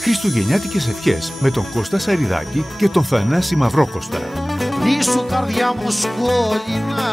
Χριστουγεννιάτικες ευχές με τον Κώστα Σαριδάκη και τον Θανάση Μαυρόκοστα. Πίσω καρδιά μου σκόλινα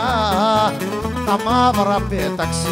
τα μαύρα πέταξε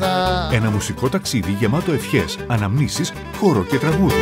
τα. Ένα μουσικό ταξίδι γεμάτο ευχές, αναμνήσεις, χώρο και τραγούδι.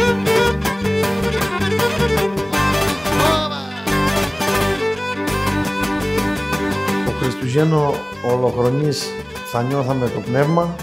Το Χριστουγέννο ολοχρονής θα νιώθαμε το πνεύμα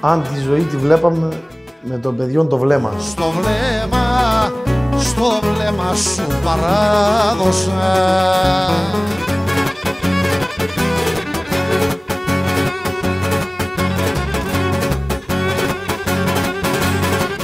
αν τη ζωή τη βλέπαμε με τον παιδιών το βλέμμα. Στο βλέμμα, στο βλέμμα σου παράδοσα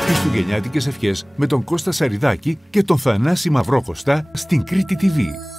Χριστουγεννιάτικες ευχές με τον Κώστα Σαριδάκη και τον Θανάση Μαυρόκοστα στην Κρήτη TV.